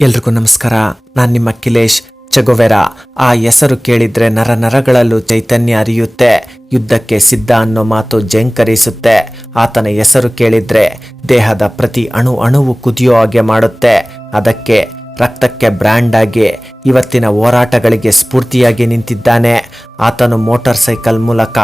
ಎಲ್ರಿಗೂ ನಮಸ್ಕಾರ. ನಾನು ನಿಮ್ಮ ಅಖಿಲೇಶ್ ಚಗೊವೆರ. ಆ ಹೆಸರು ಕೇಳಿದ್ರೆ ನರ ನರಗಳಲ್ಲೂ ಚೈತನ್ಯ ಅರಿಯುತ್ತೆ. ಯುದ್ಧಕ್ಕೆ ಸಿದ್ಧ ಅನ್ನೋ ಮಾತು ಜಂಕರಿಸುತ್ತೆ. ಆತನ ಹೆಸರು ಕೇಳಿದ್ರೆ ದೇಹದ ಪ್ರತಿ ಅಣು ಅಣುವು ಕುದಿಯೋ ಹಾಗೆ ಮಾಡುತ್ತೆ. ಅದಕ್ಕೆ ರಕ್ತಕ್ಕೆ ಬ್ರ್ಯಾಂಡ್ ಆಗಿ ಇವತ್ತಿನ ಹೋರಾಟಗಳಿಗೆ ಸ್ಫೂರ್ತಿಯಾಗಿ ನಿಂತಿದ್ದಾನೆ. ಆತನು ಮೋಟಾರ್ ಸೈಕಲ್ ಮೂಲಕ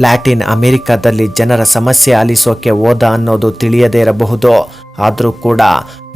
ಲ್ಯಾಟಿನ್ ಅಮೆರಿಕದಲ್ಲಿ ಜನರ ಸಮಸ್ಯೆ ಆಲಿಸೋಕೆ ಹೋದ ಅನ್ನೋದು ತಿಳಿಯದೇ ಇರಬಹುದು. ಆದರೂ ಕೂಡ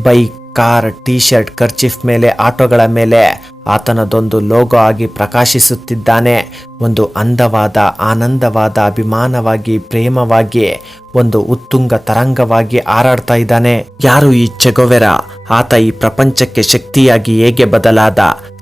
bike car T shirt kerchief ಮೇಲೆ, ಆಟೋಗಳ ಮೇಲೆ ಆತನದೊಂದು ಲೋಗೋ ಆಗಿ ಪ್ರಕಾಶಿಸುತ್ತಿದ್ದಾನೆ. ಒಂದು ಅಂದವಾದ, ಆನಂದವಾದ, ಅಭಿಮಾನವಾಗಿ, ಪ್ರೇಮವಾಗಿ, ಒಂದು ಉತ್ತುಂಗ ತರಂಗವಾಗಿ ಹಾರಾಡ್ತಾ ಇದ್ದಾನೆ. ಯಾರು ಈ ಚೆಗೊವೆರ? ಆತ ಈ ಪ್ರಪಂಚಕ್ಕೆ ಶಕ್ತಿಯಾಗಿ ಹೇಗೆ ಬದಲಾದ?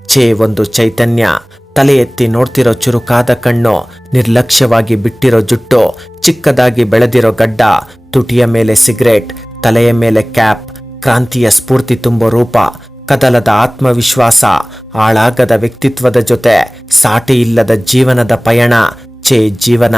ಛೇ, ಒಂದು ಚೈತನ್ಯ. ತಲೆ ಎತ್ತಿ ನೋಡ್ತಿರೋ ಚುರುಕಾದ ಕಣ್ಣು, ನಿರ್ಲಕ್ಷ್ಯವಾಗಿ ಬಿಟ್ಟಿರೋ ಜುಟ್ಟು, ಚಿಕ್ಕದಾಗಿ ಬೆಳೆದಿರೋ ಗಡ್ಡ, ತುಟಿಯ ಮೇಲೆ ಸಿಗರೇಟ್, ತಲೆಯ ಮೇಲೆ ಕ್ಯಾಪ್ ಕ್ರಾಂತಿಯ ಸ್ಫೂರ್ತಿ ತುಂಬೋ ರೂಪ, ಕದಲದ ಆತ್ಮವಿಶ್ವಾಸ, ಹಾಳಾಗದ ವ್ಯಕ್ತಿತ್ವದ ಜೊತೆ ಸಾಟಿ ಇಲ್ಲದ ಜೀವನದ ಪಯಣ, ಛೇ ಜೀವನ,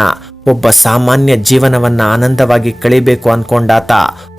ಒಬ್ಬ ಸಾಮಾನ್ಯ ಜೀವನವನ್ನ ಆನಂದವಾಗಿ ಕಳಿಬೇಕು ಅನ್ಕೊಂಡಾತ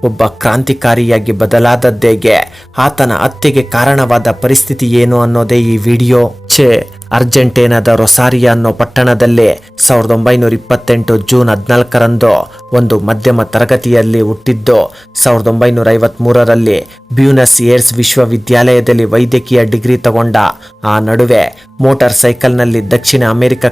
ಒಬ್ಬ ಕ್ರಾಂತಿಕಾರಿಯಾಗಿ ಬದಲಾದದ್ದೇಗೆ ಆತನ ಹತ್ಯೆಗೆ ಕಾರಣವಾದ ಪರಿಸ್ಥಿತಿ ಏನು ಅನ್ನೋದೇ ಈ ವಿಡಿಯೋ. ಛೇ ಅರ್ಜೆಂಟೀನಾದ ರೊಸಾರಿಯಾ ಅನ್ನೋ ಪಟ್ಟಣದಲ್ಲಿ ಸಾವಿರದ ಒಂಬೈನೂರ ಇಪ್ಪತ್ತೆಂಟು ಜೂನ್ ಹದಿನಾಲ್ಕರಂದು ಒಂದು ಮಧ್ಯಮ ತರಗತಿಯಲ್ಲಿ ಹುಟ್ಟಿದ್ದು, ಸಾವಿರದ ಒಂಬೈನೂರ ಐವತ್ಮೂರರಲ್ಲಿ ಬ್ಯೂನಸ್ ಏರ್ಸ್ ವಿಶ್ವವಿದ್ಯಾಲಯದಲ್ಲಿ ವೈದ್ಯಕೀಯ ಡಿಗ್ರಿ ತಗೊಂಡ. ಆ ನಡುವೆ ಮೋಟಾರ್ ಸೈಕಲ್ನಲ್ಲಿ ದಕ್ಷಿಣ ಅಮೆರಿಕ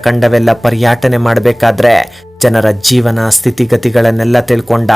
ಖಂಡವೆಲ್ಲ ಪರ್ಯಾಟನೆ ಮಾಡಬೇಕಾದ್ರೆ ಜನರ ಜೀವನ ಸ್ಥಿತಿಗತಿಗಳನ್ನೆಲ್ಲ ತಿಳ್ಕೊಂಡ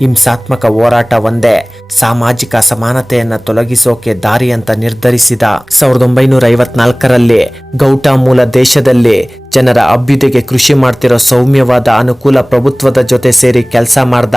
ಹಿಂಸಾತ್ಮಕ ಹೋರಾಟ ಒಂದೇ. ಸಾಮಾಜಿಕ ಸಮಾನತೆಯನ್ನು ತೊಲಗಿಸೋಕೆ ದಾರಿ ಅಂತ ನಿರ್ಧರಿಸಿದ. ಸಾವಿರದ ಒಂಬೈನೂರ ಐವತ್ನಾಲ್ಕರಲ್ಲಿ ಗೌಟಾ ಮೂಲ ದೇಶದಲ್ಲಿ ಜನರ ಅಭ್ಯುದಯಕ್ಕೆ ಕೃಷಿ ಮಾಡ್ತಿರೋ ಸೌಮ್ಯವಾದ ಅನುಕೂಲ ಪ್ರಭುತ್ವದ ಜೊತೆ ಸೇರಿ ಕೆಲಸ ಮಾಡ್ದ.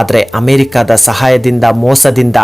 ಆದರೆ ಅಮೆರಿಕದ ಸಹಾಯದಿಂದ, ಮೋಸದಿಂದ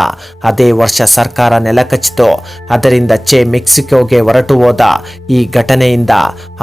ಅದೇ ವರ್ಷ ಸರ್ಕಾರ ನೆಲಕಚ್ಚಿತು ಅದರಿಂದ ಚೆ ಮೆಕ್ಸಿಕೋಗೆ ಹೊರಟು ಹೋದ ಈ ಘಟನೆಯಿಂದ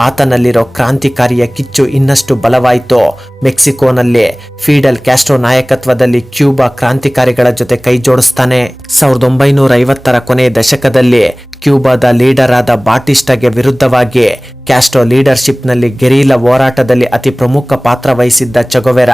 ಆತನಲ್ಲಿರೋ ಕ್ರಾಂತಿಕಾರಿಯ ಕಿಚ್ಚು ಇನ್ನಷ್ಟು ಬಲವಾಯಿತು. ಮೆಕ್ಸಿಕೋನಲ್ಲಿ ಫೀಡಲ್ ಕ್ಯಾಸ್ಟ್ರೋ ನಾಯಕತ್ವದಲ್ಲಿ ಕ್ಯೂಬಾ ಕ್ರಾಂತಿಕಾರಿಗಳ ಜೊತೆ ಕೈ ಜೋಡಿಸ್ತಾನೆ ಸಾವಿರದ ಒಂಬೈನೂರ ಐವತ್ತರ ಕೊನೆಯ ದಶಕದಲ್ಲಿ ಕ್ಯೂಬಾದ ಲೀಡರ್ ಆದ ಬಾಟಿಸ್ಟಾಗೆ ವಿರುದ್ಧವಾಗಿ ಕ್ಯಾಸ್ಟೋ ಲೀಡರ್ಶಿಪ್ನಲ್ಲಿ ಗೆರೀಲ ಹೋರಾಟದಲ್ಲಿ ಅತಿ ಪ್ರಮುಖ ಪಾತ್ರ ವಹಿಸಿದ್ದ ಚಗೋವೆರ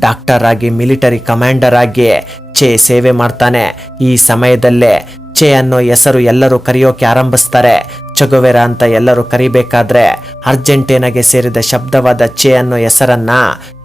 ಡಾಕ್ಟರ್ ಆಗಿ ಮಿಲಿಟರಿ ಕಮಾಂಡರ್ ಆಗಿ ಚೆ ಸೇವೆ ಮಾಡ್ತಾನೆ. ಈ ಸಮಯದಲ್ಲೇ ಚೆ ಅನ್ನೋ ಹೆಸರು ಎಲ್ಲರೂ ಕರೆಯೋಕೆ ಆರಂಭಿಸ್ತಾರೆ. ಚಗೋವೆರ ಅಂತ ಎಲ್ಲರೂ ಕರಿಬೇಕಾದ್ರೆ ಅರ್ಜೆಂಟೀನಾಗೆ ಸೇರಿದ ಶಬ್ದವಾದ ಚೆ ಅನ್ನೋ ಹೆಸರನ್ನ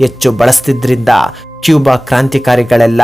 ಹೆಚ್ಚು ಬಳಸ್ತಿದ್ರಿಂದ ಕ್ಯೂಬಾ ಕ್ರಾಂತಿಕಾರಿಗಳೆಲ್ಲ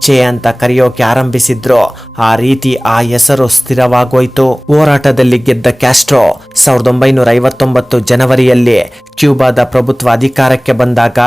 ಚೆ ಅಂತ ಕರೆಯೋಕೆ ಆರಂಭಿಸಿದ್ರು, ಆ ರೀತಿ ಆ ಹೆಸರು ಸ್ಥಿರವಾಗೋಯ್ತು. ಹೋರಾಟದಲ್ಲಿ ಗೆದ್ದ ಕ್ಯಾಸ್ಟ್ರೋ, ಸಾವಿರದ ಒಂಬೈನೂರ ಐವತ್ತೊಂಬತ್ತು ಜನವರಿಯಲ್ಲಿ ಕ್ಯೂಬಾದ ಪ್ರಭುತ್ವ ಅಧಿಕಾರಕ್ಕೆ ಬಂದಾಗ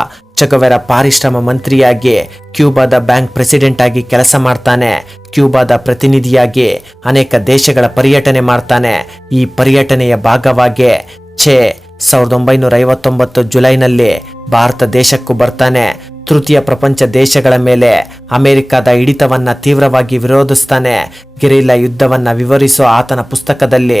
ಚಗವೆರ ಪಾರಿಶ್ರಮ ಮಂತ್ರಿಯಾಗಿ ಕ್ಯೂಬಾದ ಬ್ಯಾಂಕ್ ಪ್ರೆಸಿಡೆಂಟ್ ಆಗಿ ಕೆಲಸ ಮಾಡ್ತಾನೆ. ಕ್ಯೂಬಾದ ಪ್ರತಿನಿಧಿಯಾಗಿ ಅನೇಕ ದೇಶಗಳ ಪರ್ಯಟನೆ ಮಾಡ್ತಾನೆ. ಈ ಪರ್ಯಟನೆಯ ಭಾಗವಾಗಿ ಛೆ, ಸಾವಿರದ ಒಂಬೈನೂರ ಐವತ್ತೊಂಬತ್ತು ಜುಲೈನಲ್ಲಿ ಭಾರತ ದೇಶಕ್ಕೂ ಬರ್ತಾನೆ. ತೃತೀಯ ಪ್ರಪಂಚ ದೇಶಗಳ ಮೇಲೆ ಅಮೆರಿಕದ ಹಿಡಿತವನ್ನ ತೀವ್ರವಾಗಿ ವಿರೋಧಿಸ್ತಾನೆ. ಗೆರಿಲ್ಲಾ ಯುದ್ಧವನ್ನ ವಿವರಿಸೋ ಆತನ ಪುಸ್ತಕದಲ್ಲಿ,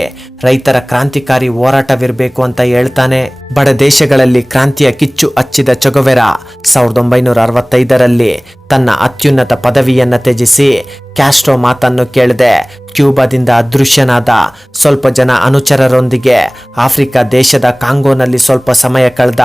ರೈತರ ಕ್ರಾಂತಿಕಾರಿ ಹೋರಾಟವಿರಬೇಕು ಅಂತ ಹೇಳ್ತಾನೆ. ಬಡ ದೇಶಗಳಲ್ಲಿ ಕ್ರಾಂತಿಯ ಕಿಚ್ಚು ಹಚ್ಚಿದ ಚೊಗವೆರ ಸಾವಿರದ ಒಂಬೈನೂರ ಅರವತ್ತೈದರಲ್ಲಿ ತನ್ನ ಅತ್ಯುನ್ನತ ಪದವಿಯನ್ನ ತ್ಯಜಿಸಿ ಕ್ಯಾಸ್ಟ್ರೋ ಮಾತನ್ನು ಕೇಳದೆ. ಕ್ಯೂಬಾದಿಂದ ಅದೃಶ್ಯನಾದ ಸ್ವಲ್ಪ ಜನ ಅನುಚರರೊಂದಿಗೆ ಆಫ್ರಿಕಾ ದೇಶದ ಕಾಂಗೋನಲ್ಲಿ ಸ್ವಲ್ಪ ಸಮಯ ಕಳೆದ,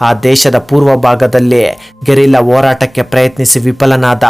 ಆ ದೇಶದ ಪೂರ್ವ ಭಾಗದಲ್ಲಿ ಗೆರಿಲ್ಲಾ ಹೋರಾಟಕ್ಕೆ ಪ್ರಯತ್ನಿಸಿ ವಿಫಲನಾದ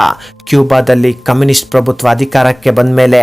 ಕ್ಯೂಬಾದಲ್ಲಿ ಕಮ್ಯುನಿಸ್ಟ್ ಪ್ರಭುತ್ವ ಅಧಿಕಾರಕ್ಕೆ ಬಂದ ಮೇಲೆ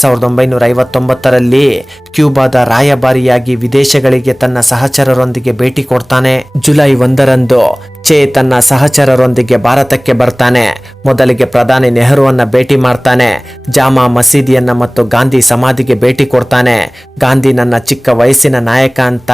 ಸಾವಿರದ ಒಂಬೈನೂರ ಐವತ್ತೊಂಬತ್ತರಲ್ಲಿ ಕ್ಯೂಬಾದ ರಾಯಭಾರಿಯಾಗಿ ವಿದೇಶಗಳಿಗೆ ತನ್ನ ಸಹಚರರೊಂದಿಗೆ ಭೇಟಿ ಕೊಡ್ತಾನೆ. ಜುಲೈ ಒಂದರಂದು ಚೆ ತನ್ನ ಸಹಚರರೊಂದಿಗೆ ಭಾರತಕ್ಕೆ ಬರ್ತಾನೆ. ಮೊದಲಿಗೆ ಪ್ರಧಾನಿ ನೆಹರುವನ್ನ ಭೇಟಿ ಮಾಡ್ತಾನೆ. ಜಾಮಾ ಮಸೀದಿಯನ್ನ ಮತ್ತು ಗಾಂಧಿ ಸಮಾಧಿಗೆ ಭೇಟಿ ಕೊಡ್ತಾನೆ. ಗಾಂಧಿ ನನ್ನ ಚಿಕ್ಕ ವಯಸ್ಸಿನ ನಾಯಕ ಅಂತ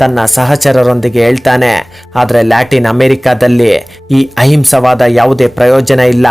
ತನ್ನ ಸಹಚರರೊಂದಿಗೆ ಹೇಳ್ತಾನೆ. ಆದರೆ ಲ್ಯಾಟಿನ್ ಅಮೆರಿಕಾದಲ್ಲಿ ಈ ಅಹಿಂಸವಾದ ಯಾವುದೇ ಪ್ರಯೋಜನ ಇಲ್ಲ.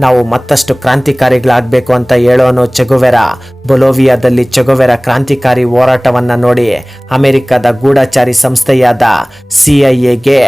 ನಾವು ಮತ್ತಷ್ಟು ಕ್ರಾಂತಿಕಾರಿಗಳಾಗಬೇಕು ಅಂತ ಹೇಳೋನು ಚೆಗುವೆರ. ಬೊಲೋವಿಯಾದಲ್ಲಿ ಚೆಗುವೆರ ಕ್ರಾಂತಿಕಾರಿ ಹೋರಾಟವನ್ನ ನೋಡಿ ಅಮೆರಿಕದ ಗೂಢಚಾರಿ ಸಂಸ್ಥೆಯಾದ ಸಿ ಎಗೆ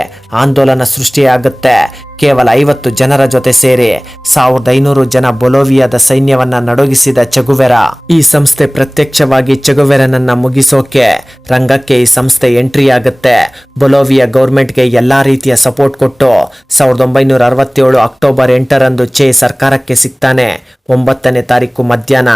ಆಂದೋಲನ ಸೃಷ್ಟಿಯಾಗುತ್ತೆ. ಕೇವಲ ಐವತ್ತು ಜನರ ಜೊತೆ ಸೇರಿ ಸಾವಿರದ ಐನೂರು ಜನ ಬೊಲೋವಿಯಾದ ಸೈನ್ಯವನ್ನ ನಡುಗಿಸಿದ ಚಗುವೆರ. ಈ ಸಂಸ್ಥೆ ಪ್ರತ್ಯಕ್ಷವಾಗಿ ಚಗುವೆರನನ್ನ ಮುಗಿಸೋಕೆ ರಂಗಕ್ಕೆ ಈ ಸಂಸ್ಥೆ ಎಂಟ್ರಿ ಆಗುತ್ತೆ. ಬೊಲೋವಿಯಾ ಗೌರ್ಮೆಂಟ್ಗೆ ಎಲ್ಲಾ ರೀತಿಯ ಸಪೋರ್ಟ್ ಕೊಟ್ಟು ಸಾವಿರದ ಒಂಬೈನೂರ ಅರವತ್ತೇಳು ಅಕ್ಟೋಬರ್ ಎಂಟರಂದು ಚೆ ಸರ್ಕಾರಕ್ಕೆ ಸಿಗ್ತಾನೆ. ಒಂಬತ್ತನೇ ತಾರೀಕು ಮಧ್ಯಾಹ್ನ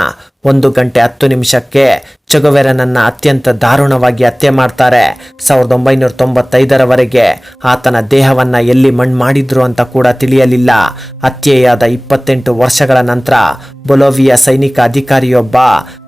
ಒಂದು ಗಂಟೆ ಹತ್ತು ನಿಮಿಷಕ್ಕೆ ಚಗುವೆರನನ್ನ ಅತ್ಯಂತ ದಾರುಣವಾಗಿ ಹತ್ಯೆ ಮಾಡ್ತಾರೆ. ಸಾವಿರದ ಒಂಬೈನೂರ ತೊಂಬತ್ತೈದರವರೆಗೆ ಆತನ ದೇಹವನ್ನ ಎಲ್ಲಿ ಮಣ್ಣು ಮಾಡಿದ್ರು ಅಂತ ಕೂಡ ತಿಳಿಯಲಿಲ್ಲ. ಹತ್ಯೆಯಾದ ಇಪ್ಪತ್ತೆಂಟು ವರ್ಷಗಳ ನಂತರ ಬೊಲೋವಿಯಾ ಸೈನಿಕ ಅಧಿಕಾರಿಯೊಬ್ಬ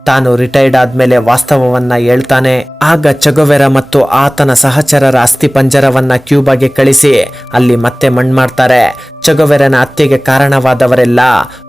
ತಾನು ರಿಟೈರ್ಡ್ ಆದ್ಮೇಲೆ ವಾಸ್ತವವನ್ನ ಹೇಳ್ತಾನೆ. ಆಗ ಚಗೊವೆರ ಮತ್ತು ಆತನ ಸಹಚರರ ಅಸ್ಥಿಪಂಜರವನ್ನ ಕ್ಯೂಬಾಗೆ ಕಳಿಸಿ ಅಲ್ಲಿ ಮತ್ತೆ ಮಣ್ಣು ಮಾಡ್ತಾರೆ. ಚಗೊವೆರನ ಹತ್ಯೆಗೆ ಕಾರಣವಾದವರೆಲ್ಲ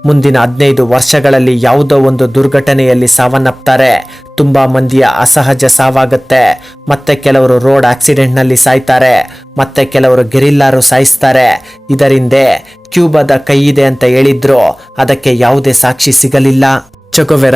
ಮುಂದಿನ ಹದಿನೈದು ವರ್ಷಗಳಲ್ಲಿ ಯಾವುದೋ ಒಂದು ದುರ್ಘಟನೆಯಲ್ಲಿ ಸಾವನ್ನಪ್ತಾರೆ. ತುಂಬಾ ಮಂದಿಯ ಅಸಹಜ ಸಾವಾಗುತ್ತೆ. ಮತ್ತೆ ಕೆಲವರು ರೋಡ್ ಆಕ್ಸಿಡೆಂಟ್ನಲ್ಲಿ ಸಾಯ್ತಾರೆ. ಮತ್ತೆ ಕೆಲವರು ಗೆರಿಲ್ಲಾರು ಸಾಯಿಸ್ತಾರೆ. ಇದರಿಂದ ಕ್ಯೂಬಾದ ಕೈ ಇದೆ ಅಂತ ಹೇಳಿದ್ರು. ಅದಕ್ಕೆ ಯಾವುದೇ ಸಾಕ್ಷಿ ಸಿಗಲಿಲ್ಲ. ಚಗೊವೆರ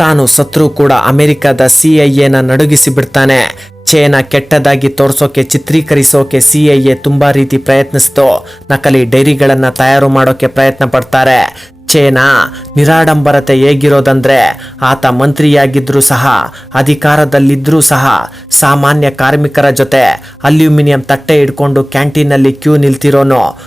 ತಾನು ಸತ್ರು ಕೂಡ ಅಮೆರಿಕದ ಸಿ ಐ ಎನ ನಡುಗಿಸಿ ಬಿಡ್ತಾನೆ. ಚೇನ ಕೆಟ್ಟದಾಗಿ ತೋರಿಸೋಕೆ, ಚಿತ್ರೀಕರಿಸೋಕೆ ಸಿ ಐ ಎ ತುಂಬಾ ರೀತಿ ಪ್ರಯತ್ನಿಸ್ತು. ನಕಲಿ ಡೈರಿಗಳನ್ನ ತಯಾರು ಮಾಡೋಕೆ ಪ್ರಯತ್ನ ಪಡ್ತಾರೆ. ಚೇನಾ ನಿರಾಡಂಬರತೆ ಹೇಗಿರೋದಂದ್ರೆ, ಆತ ಮಂತ್ರಿಯಾಗಿದ್ರೂ ಸಹ, ಅಧಿಕಾರದಲ್ಲಿದ್ರೂ ಸಹ, ಸಾಮಾನ್ಯ ಕಾರ್ಮಿಕರ ಜೊತೆ ಅಲ್ಯೂಮಿನಿಯಂ ತಟ್ಟೆ ಹಿಡ್ಕೊಂಡು ಕ್ಯಾಂಟೀನಲ್ಲಿ ಕ್ಯೂ ನಿಲ್ತಿರೋನು.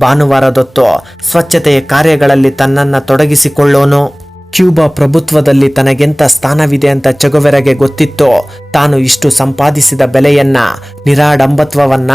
ಭಾನುವಾರದೊತ್ತು ಸ್ವಚ್ಛತೆಯ ಕಾರ್ಯಗಳಲ್ಲಿ ತನ್ನನ್ನ ತೊಡಗಿಸಿಕೊಳ್ಳೋನು. ಕ್ಯೂಬಾ ಪ್ರಭುತ್ವದಲ್ಲಿ ತನಗೆಂತ ಸ್ಥಾನವಿದೆ ಅಂತ ಚಗುವೆರಗೆ ಗೊತ್ತಿತ್ತೋ, ತಾನು ಇಷ್ಟು ಸಂಪಾದಿಸಿದ ಬೆಲೆಯನ್ನ, ನಿರಾಡಂಬತ್ವವನ್ನ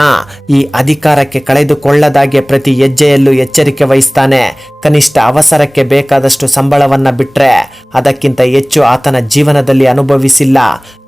ಈ ಅಧಿಕಾರಕ್ಕೆ ಕಳೆದುಕೊಳ್ಳದಾಗೆ ಪ್ರತಿ ಹೆಜ್ಜೆಯಲ್ಲೂ ಎಚ್ಚರಿಕೆ ವಹಿಸ್ತಾನೆ. ಕನಿಷ್ಠ ಅವಸರಕ್ಕೆ ಬೇಕಾದಷ್ಟು ಸಂಬಳವನ್ನ ಬಿಟ್ರೆ ಅದಕ್ಕಿಂತ ಹೆಚ್ಚು ಆತನ ಜೀವನದಲ್ಲಿ ಅನುಭವಿಸಿಲ್ಲ.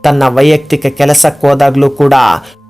ತನ್ನ ವೈಯಕ್ತಿಕ ಕೆಲಸಕ್ಕೆ ಹೋದಾಗ್ಲೂ ಕೂಡ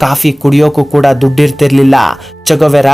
ಕಾಫಿ ಕುಡಿಯೋಕ್ಕೂ ಕೂಡ ದುಡ್ಡಿರ್ತಿರ್ಲಿಲ್ಲ. ಚಗೊವೆರ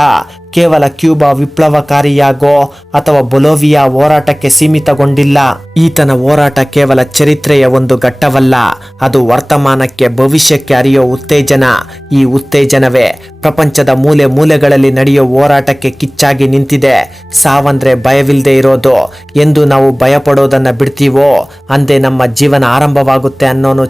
ಕೇವಲ ಕ್ಯೂಬಾ ವಿಪ್ಲವಕಾರಿಯಾಗೋ ಅಥವಾ ಬೊಲೋವಿಯಾ ಹೋರಾಟಕ್ಕೆ ಸೀಮಿತಗೊಂಡಿಲ್ಲ. ಈತನ ಹೋರಾಟ ಕೇವಲ ಚರಿತ್ರೆಯ ಒಂದು ಘಟ್ಟವಲ್ಲ, ಅದು ವರ್ತಮಾನಕ್ಕೆ ಭವಿಷ್ಯಕ್ಕೆ ಅರಿಯೋ ಉತ್ತೇಜನ. ಈ ಉತ್ತೇಜನವೇ ಪ್ರಪಂಚದ ಮೂಲೆ ಮೂಲೆಗಳಲ್ಲಿ ನಡೆಯೋ ಹೋರಾಟಕ್ಕೆ ಕಿಚ್ಚಾಗಿ ನಿಂತಿದೆ. ಸಾವಂದ್ರೆ ಭಯವಿಲ್ಲದೆ ಇರೋದು, ಎಂದು ನಾವು ಭಯಪಡೋದನ್ನ ಬಿಡ್ತೀವೋ, ಅಂದೇ ನಮ್ಮ ಜೀವನ ಆರಂಭವಾಗುತ್ತೆ ಅನ್ನೋನು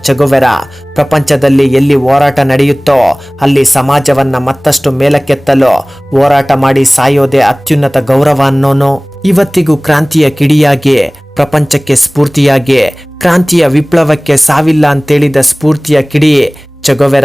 ಚಗುವೆರ ಪ್ರಪಂಚದಲ್ಲಿ ಎಲ್ಲಿ ಹೋರಾಟ ನಡೆಯುತ್ತೋ ಅಲ್ಲಿ ಸಮಾಜವನ್ನ ಮತ್ತಷ್ಟು ಮೇಲಕ್ಕೆತ್ತಲು ಹೋರಾಟ ಮಾಡಿ ಸಾಯೋದೇ ಅತ್ಯುನ್ನತ ಗೌರವ ಅನ್ನೋನು. ಇವತ್ತಿಗೂ ಕ್ರಾಂತಿಯ ಕಿಡಿಯಾಗಿ, ಪ್ರಪಂಚಕ್ಕೆ ಸ್ಫೂರ್ತಿಯಾಗಿ, ಕ್ರಾಂತಿಯ ವಿಪ್ಲವಕ್ಕೆ ಸಾವಿಲ್ಲ ಅಂತೇಳಿದ ಸ್ಫೂರ್ತಿಯ ಕಿಡಿ ಚಗೊವೆರ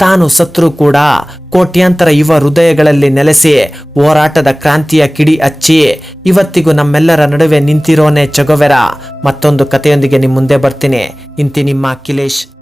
ತಾನು ಸತ್ರು ಕೂಡ ಕೋಟ್ಯಾಂತರ ಯುವ ಹೃದಯಗಳಲ್ಲಿ ನೆಲೆಸಿ ಹೋರಾಟದ ಕ್ರಾಂತಿಯ ಕಿಡಿ ಹಚ್ಚಿ ಇವತ್ತಿಗೂ ನಮ್ಮೆಲ್ಲರ ನಡುವೆ ನಿಂತಿರೋನೆ ಚಗೋವೆರ ಮತ್ತೊಂದು ಕಥೆಯೊಂದಿಗೆ ನಿಮ್ಮ ಮುಂದೆ ಬರ್ತೀನಿ. ಇಂತಿ ನಿಮ್ಮ ಅಖಿಲೇಶ್.